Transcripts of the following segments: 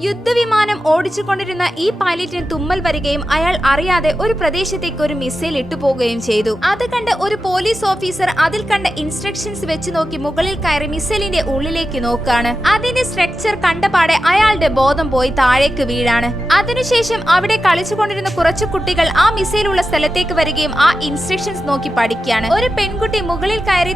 യുദ്ധവിമാനം ഓടിച്ചുകൊണ്ടിരുന്ന ഈ പൈലറ്റിന് തുമ്മൽ വരികയും അയാൾ അറിയാതെ ഒരു പ്രദേശത്തേക്ക് ഒരു മിസൈൽ ഇട്ടുപോകുകയും ചെയ്തു. അത് കണ്ട് ഒരു പോലീസ് ഓഫീസർ അതിൽ കണ്ട ഇൻസ്ട്രക്ഷൻസ് വെച്ച് നോക്കി മുകളിൽ കയറി മിസൈലിന്റെ ഉള്ളിലേക്ക് നോക്കാണ് അതിന്റെ സ്ട്രക്ചർ കണ്ടപാടെ അയാളുടെ ബോധം പോയി താഴേക്ക് വീഴാണ്. അതിനുശേഷം അവിടെ കളിച്ചുകൊണ്ടിരുന്ന കുറച്ചു കുട്ടികൾ ആ മിസൈൽ ഉള്ള സ്ഥലത്തേക്ക് വരികയും ആ ഇൻസ്ട്രക്ഷൻസ് നോക്കി പഠിക്കുകയാണ്. ഒരു പെൺകുട്ടി മുകളിൽ കയറി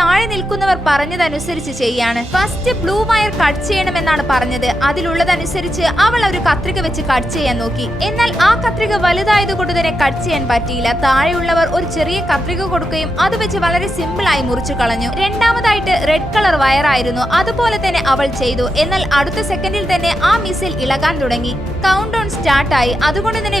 താഴെ നിൽക്കുന്നവർ പറഞ്ഞതനുസരിച്ച് ചെയ്യാണ്. ഫസ്റ്റ് ബ്ലൂ വയർ കട്ട് ചെയ്യണമെന്നാണ് പറഞ്ഞത്. അതിലുള്ളതനുസരിച്ച് അവൾ ഒരു കത്രിക വെച്ച് കട്ട് ചെയ്യാൻ നോക്കി. എന്നാൽ ആ കത്രിക വലുതായതുകൊണ്ട് തന്നെ കട്ട് ചെയ്യാൻ പറ്റിയില്ല. താഴെയുള്ളവർ ഒരു ചെറിയ കത്രിക കൊടുക്കുകയും അത് വെച്ച് വളരെ സിമ്പിൾ ആയി മുറിച്ചു കളഞ്ഞു. രണ്ടാമതായിട്ട് റെഡ് കളർ വയറായിരുന്നു അതുപോലെ തന്നെ അവൾ ചെയ്തു. എന്നാൽ അടുത്ത സെക്കൻഡിൽ തന്നെ ആ മിസൈൽ ഇളകാൻ തുടങ്ങി. കൗണ്ട് ഡൗൺ സ്റ്റാർട്ടായി അതുകൊണ്ട് തന്നെ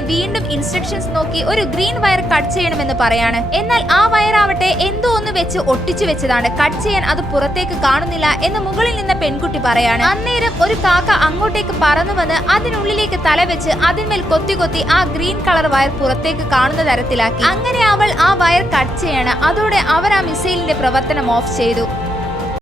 വീണ്ടും ഇൻസ്ട്രക്ഷൻസ് നോക്കി ഒരു ഗ്രീൻ വയർ കട്ട് ചെയ്യണമെന്ന് പറയാണ്. എന്നാൽ ആ വയറാവട്ടെ എന്തോ ഒന്ന് വെച്ച് ഒട്ടിച്ചു വെച്ചതാണ്. കട്ട് ചെയ്യാൻ അത് പുറത്തേക്ക് കാണുന്നില്ല എന്ന് മുകളിൽ നിന്ന് പെൺകുട്ടി പറയാണ്. അന്നേരം ഒരു കാക്ക അങ്ങോട്ടേക്ക് പറന്നു വന്ന് അതിനുള്ളിലേക്ക് തല വെച്ച് അതിന്മേൽ കൊത്തി കൊത്തി ആ ഗ്രീൻ കളർ വയർ പുറത്തേക്ക് കാണുന്ന തരത്തിലാക്കി. അങ്ങനെ അവൾ ആ വയർ കട്ട് ചെയ്യാണ്. അതോടെ അവർ ആ മിസൈലിന്റെ പ്രവർത്തനം ഓഫ് ചെയ്തു.